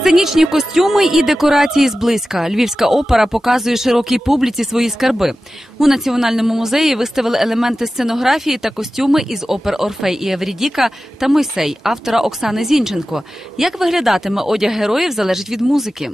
Сценічні костюми і декорації зблизька. Львівська опера показує широкій публіці свої скарби. У національному музеї виставили елементи сценографії та костюми із опер Орфей і Еврідіка та Мойсей автора Оксани Зінченко. Як виглядатиме одяг героїв, залежить від музики.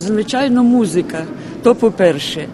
Звичайно, музика, то по-перше.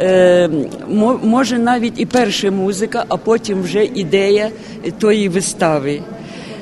Е, мо- може навіть і перша музика, а потім вже ідея тої вистави.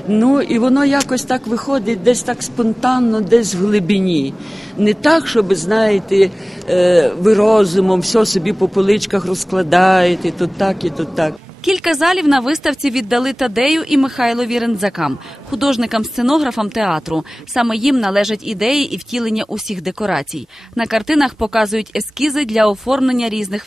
Ну і воно якось так виходить, десь так спонтанно, десь в глибині. Не так, щоб, знаєте, е, ви розумом все собі по поличках розкладаєте, тут так і тут так. Кілька залів на виставці віддали Тадею і Михайлові Рензакам, художникам-сценографам театру. Саме їм належать ідеї і втілення усіх декорацій. На картинах показують ескізи для оформлення різних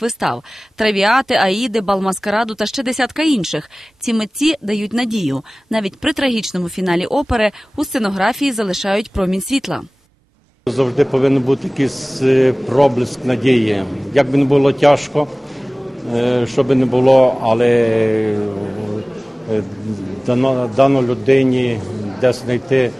вистав: травіати, аїди, бал маскараду та ще десятка інших. Ці митці дають надію. Навіть при трагічному фіналі опери у сценографії залишають промінь світла. Завжди повинен бути якийсь е, проблиск надії. Як би не було тяжко, е, що би не було, але е, дано, дано людині де знайти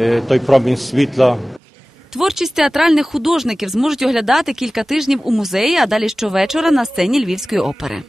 е, той промінь світла. Творчість театральних художників зможуть оглядати кілька тижнів у музеї, а далі щовечора на сцені Львівської опери.